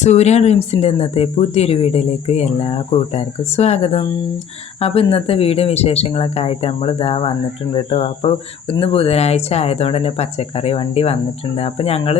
സൂര്യ ഡ്രീംസിന്റെ ഇന്നത്തെ പുതിയൊരു വീഡിയോയിലേക്ക് എല്ലാ കൂട്ടുകാർക്കും സ്വാഗതം. അപ്പോൾ ഇന്നത്തെ വീഡിയോ വിശേഷങ്ങളൊക്കെ ആയിട്ട് നമ്മൾ ഇതാ വന്നിട്ടുണ്ട് കേട്ടോ. അപ്പോൾ ഇന്ന് ബുധനാഴ്ച ആയതുകൊണ്ട് തന്നെ പച്ചക്കറി വണ്ടി വന്നിട്ടുണ്ട്. അപ്പോൾ ഞങ്ങൾ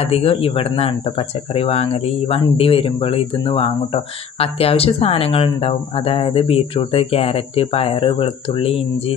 അധികം ഇവിടെ നിന്നാണ് കേട്ടോ പച്ചക്കറി വാങ്ങൽ. ഈ വണ്ടി വരുമ്പോൾ ഇതൊന്ന് വാങ്ങും കേട്ടോ. അത്യാവശ്യ സാധനങ്ങൾ ഉണ്ടാവും. അതായത് ബീട്രൂട്ട് ക്യാരറ്റ് പയർ വെളുത്തുള്ളി ഇഞ്ചി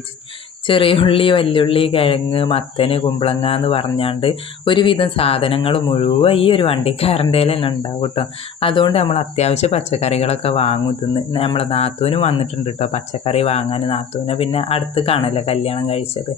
ചെറിയ ഉള്ളി വല്യുള്ളി കിഴങ്ങ് മത്തന് കുമ്പളങ്ങ എന്ന് പറഞ്ഞാണ്ട് ഒരുവിധം സാധനങ്ങൾ മുഴുവൻ ഈ ഒരു വണ്ടിക്കാരന്റെ തന്നെ ഉണ്ടാവും കേട്ടോ. അതുകൊണ്ട് നമ്മൾ അത്യാവശ്യം പച്ചക്കറികളൊക്കെ വാങ്ങും ഇതെന്ന്. നമ്മളെ നാത്തൂന് വന്നിട്ടുണ്ട് കേട്ടോ പച്ചക്കറി വാങ്ങാൻ. നാത്തൂനെ പിന്നെ അടുത്ത് കാണല്ലേ കല്യാണം കഴിച്ചത്.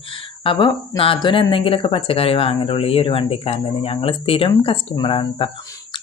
അപ്പോൾ നാത്തൂന് എന്തെങ്കിലുമൊക്കെ പച്ചക്കറി വാങ്ങലുള്ളൂ ഈ ഒരു വണ്ടിക്കാരന്റെ ഞങ്ങൾ സ്ഥിരം കസ്റ്റമറാണ് കേട്ടോ.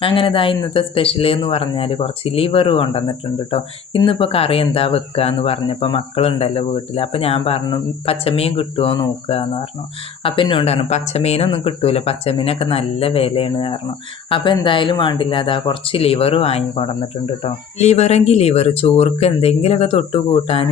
അങ്ങനെ ഇതാ ഇന്നത്തെ സ്പെഷ്യൽ എന്ന് പറഞ്ഞാൽ കുറച്ച് ലിവർ കൊണ്ടുവന്നിട്ടുണ്ട് കേട്ടോ ഇന്നിപ്പോൾ കറി എന്താ വെക്കുക എന്ന് പറഞ്ഞപ്പോൾ മക്കളുണ്ടല്ലോ വീട്ടിൽ അപ്പോൾ ഞാൻ പറഞ്ഞു പച്ചമീൻ കിട്ടുമോ നോക്കുക എന്ന് പറഞ്ഞു. അപ്പോൾ എന്നോട് പറഞ്ഞു പച്ചമീനൊന്നും കിട്ടൂല പച്ചമീനൊക്കെ നല്ല വിലയാണ് കാരണം അപ്പോൾ എന്തായാലും വേണ്ടില്ല അതാ കുറച്ച് ലിവർ വാങ്ങി കൊണ്ടുവന്നിട്ടുണ്ട് കേട്ടോ ലിവറെങ്കിൽ ലിവർ ചോർക്ക് എന്തെങ്കിലുമൊക്കെ തൊട്ട് കൂട്ടാൻ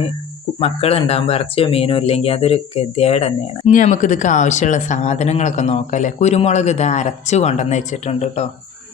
മക്കളുണ്ടാകുമ്പോൾ ഇറച്ചിയോ മീനോ ഇല്ലെങ്കിൽ അതൊരു ഗതിയായി തന്നെയാണ്. ഇനി നമുക്കിതൊക്കെ ആവശ്യമുള്ള സാധനങ്ങളൊക്കെ നോക്കാം അല്ലേ? കുരുമുളക് ഇത് അരച്ച് കൊണ്ടുവന്ന് വെച്ചിട്ടുണ്ട് കേട്ടോ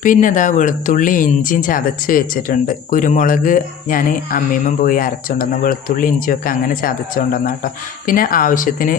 പിന്നെ ഇതാ വെളുത്തുള്ളി ഇഞ്ചിയും ചതച്ച് വെച്ചിട്ടുണ്ട്. കുരുമുളക് ഞാൻ അമ്മീമ്മ പോയി അരച്ചുകൊണ്ടുവന്ന വെളുത്തുള്ളി ഇഞ്ചിയൊക്കെ അങ്ങനെ ചതച്ചുകൊണ്ടുവന്ന കേട്ടോ പിന്നെ ആവശ്യത്തിന്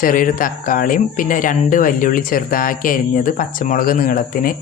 ചെറിയൊരു തക്കാളിയും പിന്നെ രണ്ട് വല്യുള്ളി ചെറുതാക്കി അരിഞ്ഞത് പച്ചമുളക് നീളത്തിന്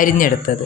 അരിഞ്ഞെടുത്തത്.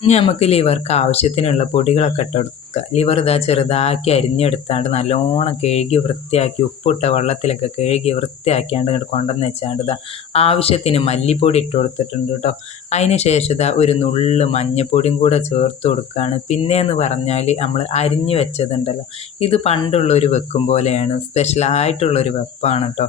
ഇനി നമുക്ക് ലിവർക്ക് ആവശ്യത്തിനുള്ള പൊടികളൊക്കെ ഇട്ടെടുക്കുക ലിവർ ഇതാ ചെറുതാക്കി അരിഞ്ഞെടുത്താണ്ട് നല്ലോണം കഴുകി വൃത്തിയാക്കി ഉപ്പിട്ട വെള്ളത്തിലൊക്കെ കഴുകി വൃത്തിയാക്കിയാണ്ട് ഇങ്ങോട്ട് കൊണ്ടുവന്ന് വെച്ചാണ്ട് ഇതാ ആവശ്യത്തിന് മല്ലിപ്പൊടി ഇട്ട് കൊടുത്തിട്ടുണ്ട് കേട്ടോ അതിന് ശേഷം ഇതാ ഒരു നുള്ള് മഞ്ഞപ്പൊടിയും കൂടെ ചേർത്ത് കൊടുക്കുകയാണ് പിന്നെയെന്ന് പറഞ്ഞാൽ നമ്മൾ അരിഞ്ഞു വെച്ചതുണ്ടല്ലോ. ഇത് പണ്ടുള്ളൊരു വെക്കും പോലെയാണ്. സ്പെഷ്യലായിട്ടുള്ളൊരു വെപ്പാണ് കേട്ടോ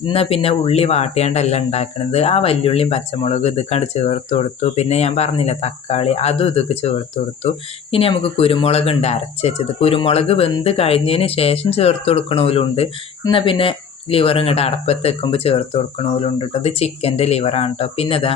എന്നാൽ പിന്നെ ഉള്ളി വാട്ടിയാണ്ടല്ല ഉണ്ടാക്കണത്. ആ വല്യുള്ളിയും പച്ചമുളക് ഇതൊക്കെ ചേർത്ത് കൊടുത്തു. പിന്നെ ഞാൻ പറഞ്ഞില്ല തക്കാളി അതും ഇതൊക്കെ ചേർത്ത് കൊടുത്തു. ഇനി നമുക്ക് കുരുമുളക് ഉണ്ട് അരച്ച് വെച്ചത്. കുരുമുളക് വെന്ത് കഴിഞ്ഞതിന് ശേഷം ചേർത്ത് കൊടുക്കണമല്ലുണ്ട് എന്നാൽ പിന്നെ ലിവർ ഇങ്ങോട്ട് അടപ്പത്ത് വെക്കുമ്പോൾ ചേർത്ത് കൊടുക്കണമല്ലുണ്ട് കേട്ടോ അത് ചിക്കന്റെ ലിവറാണ് കേട്ടോ പിന്നെ അതാ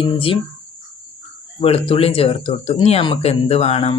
ഇഞ്ചിയും വെളുത്തുള്ളിയും ചേർത്ത് കൊടുത്തു. ഇനി നമുക്ക് എന്ത് വേണം?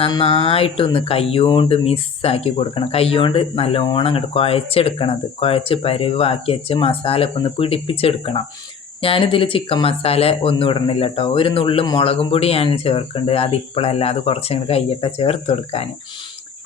നന്നായിട്ടൊന്ന് കൈകൊണ്ട് മിസ്സാക്കി കൊടുക്കണം. കൈകൊണ്ട് നല്ലോണം അങ്ങോട്ട് കുഴച്ചെടുക്കണത്. കുഴച്ച് പരുവാക്കി വെച്ച് മസാല ഒക്കെ ഒന്ന് പിടിപ്പിച്ചെടുക്കണം. ഞാനിതിൽ ചിക്കൻ മസാല ഒന്നും ഇടണില്ല കേട്ടോ ഒരു നുള്ളു മുളകും പൊടി ഞാൻ ചേർക്കുന്നുണ്ട് അതിപ്പോഴല്ല അത് കുറച്ച് കയ്യട്ട ചേർത്ത് കൊടുക്കാൻ.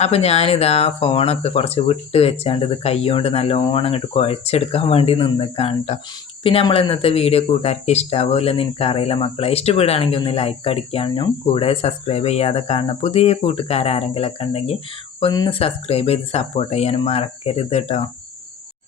അപ്പോൾ ഞാനിതാ ഫോണൊക്കെ കുറച്ച് വിട്ട് വെച്ചാണ്ട് ഇത് കൈ നല്ലോണം അങ്ങോട്ട് കുഴച്ചെടുക്കാൻ വേണ്ടി നിന്നിക്കാണ് കേട്ടോ പിന്നെ നമ്മൾ ഇന്നത്തെ വീഡിയോ കൂട്ടുകാർക്ക് ഇഷ്ടമാവോ ഇല്ലെന്ന് എനിക്കറിയില്ല മക്കളെ. ഇഷ്ടപ്പെടുകയാണെങ്കിൽ ഒന്ന് ലൈക്ക് അടിക്കാനും കൂടെ സബ്സ്ക്രൈബ് ചെയ്യാതെ കാണുന്ന പുതിയ കൂട്ടുകാരാരെങ്കിലൊക്കെ ഉണ്ടെങ്കിൽ ഒന്ന് സബ്സ്ക്രൈബ് ചെയ്ത് സപ്പോർട്ട് ചെയ്യാനും മറക്കരുത് കേട്ടോ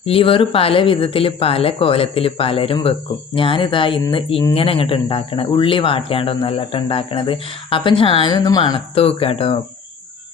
ലിവർ പല വിധത്തിൽ പല കോലത്തിൽ പലരും വെക്കും. ഞാനിതാ ഇന്ന് ഇങ്ങനെ അങ്ങോട്ട് ഉണ്ടാക്കണത് ഉള്ളി വാട്ടിയാണ്ടൊന്നല്ല കേട്ടോ ഉണ്ടാക്കണത്. അപ്പം ഞാനൊന്ന് മണത്ത് നോക്കാം കേട്ടോ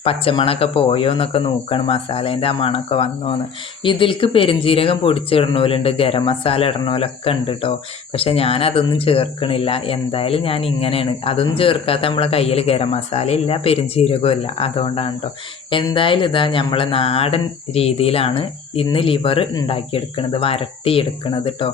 പച്ചമണമൊക്കെ പോയോ എന്നൊക്കെ നോക്കണം. മസാലേന്റെ ആ മണമൊക്കെ വന്നോന്ന്. ഇതിൽക്ക് പെരിഞ്ജീരകം പൊടിച്ചിടണോലുണ്ട് ഗരം മസാല ഇടണോലൊക്കെ ഉണ്ട് കേട്ടോ പക്ഷെ ഞാൻ അതൊന്നും ചേർക്കണില്ല. എന്തായാലും ഞാൻ ഇങ്ങനെയാണ്. അതൊന്നും ചേർക്കാത്ത നമ്മളെ കയ്യിൽ ഗരം മസാല ഇല്ല പെരിഞ്ജീരകവും ഇല്ല. അതുകൊണ്ടാണ് കേട്ടോ എന്തായാലും ഇതാ നമ്മളെ നാടൻ രീതിയിലാണ് ഇന്ന് ലിവർ ഉണ്ടാക്കിയെടുക്കണത് വരട്ടിയെടുക്കണത് കേട്ടോ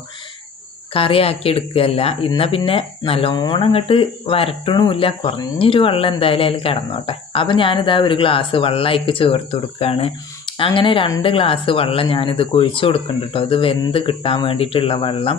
കറിയാക്കി എടുക്കുകയല്ല ഇന്ന പിന്നെ നല്ലോണം അങ്ങോട്ട് വരട്ടണമില്ല കുറഞ്ഞൊരു വെള്ളം എന്തായാലും അതിൽ കിടന്നോട്ടെ. അപ്പം ഞാനിതാ ഒരു ഗ്ലാസ് വെള്ളമായിക്ക് ചേർത്ത് കൊടുക്കുകയാണ് അങ്ങനെ രണ്ട് ഗ്ലാസ് വെള്ളം ഞാനിത് കൊഴിച്ച് കൊടുക്കുന്നുണ്ട് കേട്ടോ അത് വെന്ത് കിട്ടാൻ വേണ്ടിയിട്ടുള്ള വെള്ളം.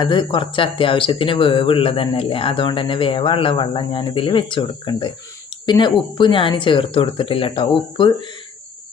അത് കുറച്ച് അത്യാവശ്യത്തിന് വേവുള്ളത് തന്നെയല്ലേ. അതുകൊണ്ട് തന്നെ വേവുള്ള വെള്ളം ഞാനിതിൽ വെച്ച് കൊടുക്കുന്നുണ്ട് പിന്നെ ഉപ്പ് ഞാൻ ചേർത്ത് കൊടുത്തിട്ടില്ല കേട്ടോ ഉപ്പ്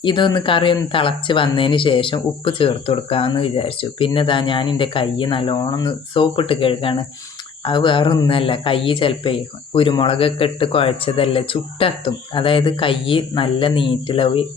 ഇതൊന്ന് കറി ഒന്ന് തിളച്ച് വന്നതിന് ശേഷം ഉപ്പ് ചേർത്ത് കൊടുക്കാമെന്ന് വിചാരിച്ചു. പിന്നെ ഇതാ ഞാൻ എന്റെ കൈ നല്ലോണം ഒന്ന് സോപ്പിട്ട് കഴുകാണ്. അത് വേറെ ഒന്നുമല്ല കൈ ചിലപ്പോൾ കുരുമുളകൊക്കെ ഇട്ട് കുഴച്ചതല്ല ചുട്ടത്തും. അതായത് കൈ നല്ല നീറ്റിലാവും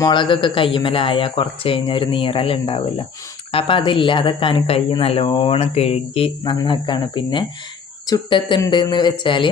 മുളകൊക്കെ കയ്യുമലായാൽ കുറച്ച് കഴിഞ്ഞാൽ ഒരു നീറലുണ്ടാവില്ല അപ്പോൾ അതില്ലാതെക്കാനും കൈ നല്ലോണം കഴുകി നന്നാക്കാണ്. പിന്നെ ചുട്ടത്തുണ്ട് എന്ന് വെച്ചാൽ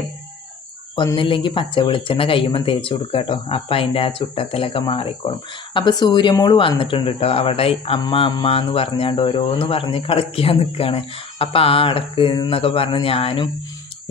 ഒന്നില്ലെങ്കിൽ പച്ച വെളിച്ചെണ്ണ കയ്യുമ്പം തേച്ച് കൊടുക്കുക കേട്ടോ. അപ്പം അതിന്റെ ആ ചുട്ടത്തിലൊക്കെ മാറിക്കോളും. അപ്പോൾ സൂര്യമോൾ വന്നിട്ടുണ്ട് കേട്ടോ. അവിടെ അമ്മ അമ്മ എന്ന് പറഞ്ഞാണ്ട് ഓരോന്ന് പറഞ്ഞ് കളിക്കാൻ നിൽക്കുകയാണ് അപ്പോൾ ആ അടക്ക് എന്നൊക്കെ പറഞ്ഞ് ഞാനും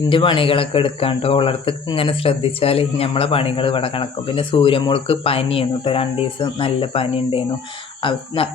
എന്റെ പണികളൊക്കെ എടുക്കാണ്ട് വളർത്ത് ഇങ്ങനെ ശ്രദ്ധിച്ചാൽ നമ്മളെ പണികൾ ഇവിടെ കണക്കും. പിന്നെ സൂര്യമോൾക്ക് പനിയായിരുന്നു കേട്ടോ. രണ്ട് ദിവസം നല്ല പനി ഉണ്ടായിരുന്നു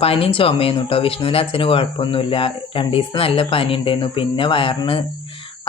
പനിയും ചുമയായിരുന്നു കേട്ടോ. വിഷ്ണുവിന്റെ അച്ഛന് കുഴപ്പമൊന്നുമില്ല. രണ്ട് ദിവസം നല്ല പനി ഉണ്ടായിരുന്നു പിന്നെ വയറിന്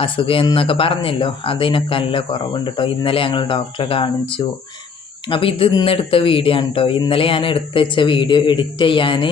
അസുഖം എന്നൊക്കെ പറഞ്ഞല്ലോ. അതിനൊക്കെ നല്ല കുറവുണ്ട് കേട്ടോ ഇന്നലെ ഞങ്ങൾ ഡോക്ടറെ കാണിച്ചു. അപ്പോൾ ഇത് ഇന്നെടുത്ത വീഡിയോ ആണ് കേട്ടോ ഇന്നലെ ഞാൻ എടുത്ത് വെച്ച വീഡിയോ എഡിറ്റ് ചെയ്യാൻ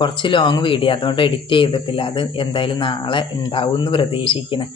കുറച്ച് ലോങ് വീഡിയോ അതുകൊണ്ട് എഡിറ്റ് ചെയ്തിട്ടില്ല. അത് എന്തായാലും നാളെ ഉണ്ടാവും എന്ന് പ്രതീക്ഷിക്കുന്നത്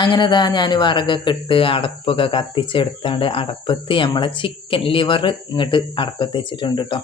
അങ്ങനെ ഇതാ ഞാൻ വറകൊക്കെ ഇട്ട് അടപ്പൊക്കെ കത്തിച്ചെടുത്താണ്ട് അടപ്പത്ത് നമ്മളെ ചിക്കൻ ലിവർ ഇങ്ങോട്ട് അടപ്പത്ത് വെച്ചിട്ടുണ്ട് കേട്ടോ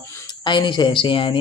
അതിന് ശേഷം ഞാൻ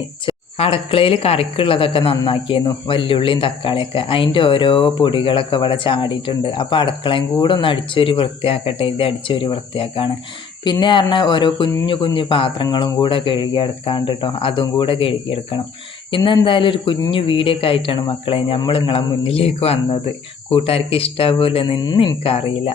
അടുക്കളയിൽ കറിക്കുള്ളതൊക്കെ നന്നാക്കിയിരുന്നു. വല്യുള്ളിയും തക്കാളിയൊക്കെ. അതിന്റെ ഓരോ പൊടികളൊക്കെ ഇവിടെ ചാടിയിട്ടുണ്ട്. അപ്പോൾ അടുക്കളയും കൂടെ ഒന്ന് അടിച്ചൊരു വൃത്തിയാക്കട്ടെ ഇത് അടിച്ചൊരു വൃത്തിയാക്കാണ്. പിന്നെ പറഞ്ഞാൽ ഓരോ കുഞ്ഞു കുഞ്ഞു പാത്രങ്ങളും കൂടെ കഴുകിയെടുക്കാണ്ട് കേട്ടോ. അതും കൂടെ കഴുകിയെടുക്കണം. ഇന്ന് എന്തായാലും ഒരു കുഞ്ഞു വീഡിയോ ഒക്കെ ആയിട്ടാണ് മക്കളെ. നമ്മൾ നിങ്ങളെ മുന്നിലേക്ക് വന്നത്. കൂട്ടുകാർക്ക് പോലെ എന്ന് എനിക്കറിയില്ല.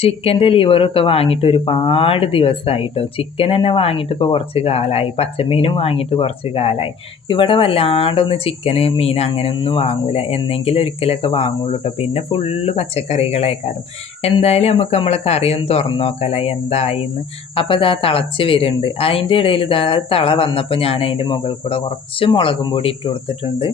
ചിക്കന്റെ ലിവറൊക്കെ വാങ്ങിയിട്ട് ഒരുപാട് ദിവസമായിട്ടോ ചിക്കൻ തന്നെ വാങ്ങിയിട്ട് ഇപ്പോൾ കുറച്ച് കാലമായി പച്ചമീനും വാങ്ങിയിട്ട് കുറച്ച് കാലമായി ഇവിടെ വല്ലാണ്ടൊന്നും ചിക്കന് മീൻ അങ്ങനെയൊന്നും വാങ്ങൂല. എന്നെങ്കിലും ഒരിക്കലൊക്കെ വാങ്ങുള്ളൂ കേട്ടോ പിന്നെ ഫുള്ള് പച്ചക്കറികളേക്കാരും. എന്തായാലും നമുക്ക് നമ്മളെ കറിയൊന്നും തുറന്നു എന്തായി എന്തായിന്ന്? അപ്പോൾ ഇതാ തിളച്ച് വരുന്നുണ്ട്. അതിന്റെ ഇടയിൽ ഇതാ തള വന്നപ്പോൾ ഞാൻ അതിന്റെ മുകളിൽ കൂടെ കുറച്ച് മുളകും പൊടി ഇട്ട് കൊടുത്തിട്ടുണ്ട്.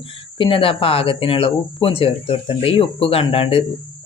പിന്നെ ഇതാ പാകത്തിനുള്ള ഉപ്പും ചേർത്ത് കൊടുത്തിട്ടുണ്ട്. ഈ ഉപ്പ് കണ്ടാണ്ട്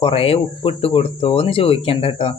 കുറേ ഉപ്പിട്ട് കൊടുത്തോ എന്ന് ചോദിക്കണ്ട കേട്ടോ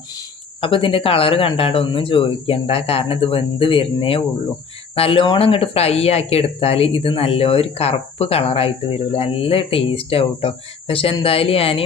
അപ്പോൾ ഇതിന്റെ കളർ കണ്ടാണ്ട് ഒന്നും ചോദിക്കണ്ട. കാരണം ഇത് വെന്ത് വരുന്നേ ഉള്ളൂ. നല്ലോണം ഇങ്ങോട്ട് ഫ്രൈ ആക്കി എടുത്താൽ ഇത് നല്ലൊരു കറുപ്പ് കളറായിട്ട് വരുമല്ലോ നല്ല ടേസ്റ്റ് ആവും കേട്ടോ പക്ഷെ എന്തായാലും ഞാൻ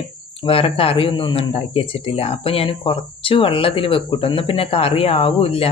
വേറെ കറിയൊന്നും ഒന്നും ഉണ്ടാക്കി വെച്ചിട്ടില്ല. അപ്പോൾ ഞാൻ കുറച്ച് വെള്ളത്തിൽ വെക്കൂട്ടോ എന്നാൽ പിന്നെ കറി ആവില്ല.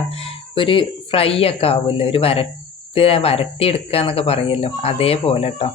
ഒരു ഫ്രൈ ഒക്കെ ആവില്ല. ഒരു വരട്ട് വരട്ടിയെടുക്കുക എന്നൊക്കെ പറയുമല്ലോ അതേപോലെ കേട്ടോ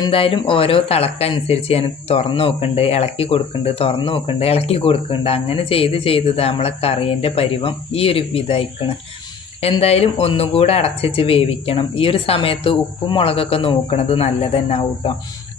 എന്തായാലും ഓരോ തിളക്കനുസരിച്ച് ഞാൻ തുറന്ന് നോക്കുന്നുണ്ട് ഇളക്കി കൊടുക്കുന്നുണ്ട് തുറന്ന് നോക്കുന്നുണ്ട് ഇളക്കി കൊടുക്കുന്നുണ്ട്. അങ്ങനെ ചെയ്ത് ചെയ്ത് നമ്മളെ കറിയന്റെ പരിവം ഈ ഒരു ഇതായിക്കണം. എന്തായാലും ഒന്നുകൂടെ അടച്ചുവെച്ച് വേവിക്കണം. ഈ ഒരു സമയത്ത് ഉപ്പും മുളകൊക്കെ നോക്കണത് നല്ലത് തന്നെ കേട്ടോ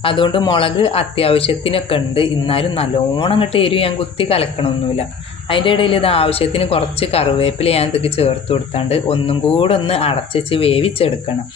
അതുകൊണ്ട് മുളക് അത്യാവശ്യത്തിനൊക്കെ ഉണ്ട്. എന്നാലും നല്ലോണം ഇങ്ങോട്ട് എരിവ് ഞാൻ കുത്തി കലക്കണമൊന്നുമില്ല അതിന്റെ ഇടയിൽ ഇത് ആവശ്യത്തിന് കുറച്ച് കറിവേപ്പില ഞാൻ ഇതൊക്കെ ചേർത്ത് കൊടുത്താണ്ട് ഒന്നും കൂടെ ഒന്ന് അടച്ചുവെച്ച് വേവിച്ചെടുക്കണം.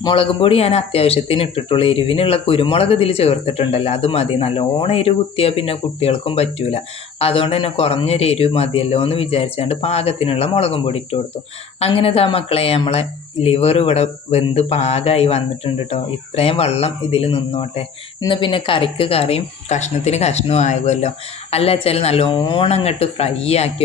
മുളകും പൊടി ഞാൻ അത്യാവശ്യത്തിന് ഇട്ടിട്ടുള്ളൂ. എരിവിനുള്ള കുരുമുളക് ഇതിൽ ചേർത്തിട്ടുണ്ടല്ലോ അത് മതി. നല്ലോണം എരിവ് കുത്തിയാൽ പിന്നെ കുട്ടികൾക്കും പറ്റൂല. അതുകൊണ്ട് തന്നെ കുറഞ്ഞൊരു എരിവ് മതിയല്ലോ എന്ന് വിചാരിച്ചുകൊണ്ട് പാകത്തിനുള്ള മുളകും പൊടി ഇട്ട് കൊടുത്തു. അങ്ങനെ താ മക്കളെ നമ്മളെ ലിവർ ഇവിടെ വെന്ത് പാകമായി വന്നിട്ടുണ്ട് കേട്ടോ ഇത്രയും വെള്ളം ഇതിൽ നിന്നോട്ടെ. ഇന്ന് പിന്നെ കറിക്ക് കറിയും കഷ്ണത്തിന് കഷ്ണവും ആകുമല്ലോ. അല്ല വെച്ചാൽ നല്ലോണം അങ്ങോട്ട് ഫ്രൈ ആക്കി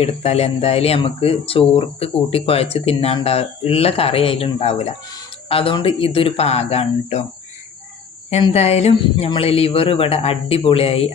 എടുത്താൽ എന്തായാലും നമുക്ക് ചോർക്ക് കൂട്ടി കുഴച്ച് തിന്നാണ്ടാ ഉള്ള കറി അതിലുണ്ടാവില്ല അതുകൊണ്ട് ഇതൊരു പാകമാണ് കേട്ടോ എന്തായാലും നമ്മൾ ലിവർ ഇവിടെ അടിപൊളിയായി.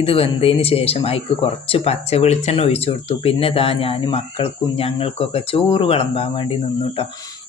ഇത് വെന്തതിന് ശേഷം അതിക്ക് കുറച്ച് പച്ച വെളിച്ചെണ്ണ ഒഴിച്ചു കൊടുത്തു. പിന്നെ ഇതാ ഞാൻ മക്കൾക്കും ഞങ്ങൾക്കൊക്കെ ചോറ് വിളമ്പാൻ വേണ്ടി നിന്നു കേട്ടോ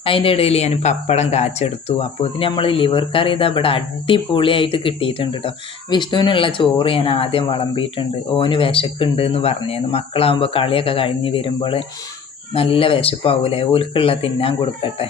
അതിന്റെ ഇടയിൽ ഞാൻ പപ്പടം കാച്ചെടുത്തു. അപ്പോൾ ഇതിന് നമ്മൾ ലിവർ കറി ഇതാ ഇവിടെ അടിപൊളിയായിട്ട് കിട്ടിയിട്ടുണ്ട് കേട്ടോ വിഷ്ണുവിനുള്ള ചോറ് ഞാൻ ആദ്യം വിളമ്പിയിട്ടുണ്ട്. ഓന് വിശക്കുണ്ട് എന്ന് പറഞ്ഞിരുന്നു. മക്കളാകുമ്പോൾ കളിയൊക്കെ കഴിഞ്ഞ് വരുമ്പോൾ നല്ല വിശപ്പാവൂലേ? ഓൽക്കുള്ള തിന്നാൻ കൊടുക്കട്ടെ.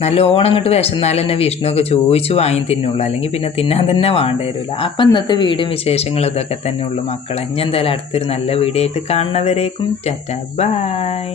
നല്ലോണം അങ്ങോട്ട് വിശന്നാൽ തന്നെ വിഷ്ണുവൊക്കെ ചോദിച്ചു വാങ്ങി തിന്നുള്ളൂ. അല്ലെങ്കിൽ പിന്നെ തിന്നാൻ തന്നെ വേണ്ട വരില്ല. അപ്പം ഇന്നത്തെ വീടും വിശേഷങ്ങളും ഇതൊക്കെ തന്നെ ഉള്ളൂ മക്കളെ. ഇനി എന്തായാലും അടുത്തൊരു നല്ല വീഡിയോ ആയിട്ട് കാണുന്നവരേക്കും ടാറ്റ. ബായ്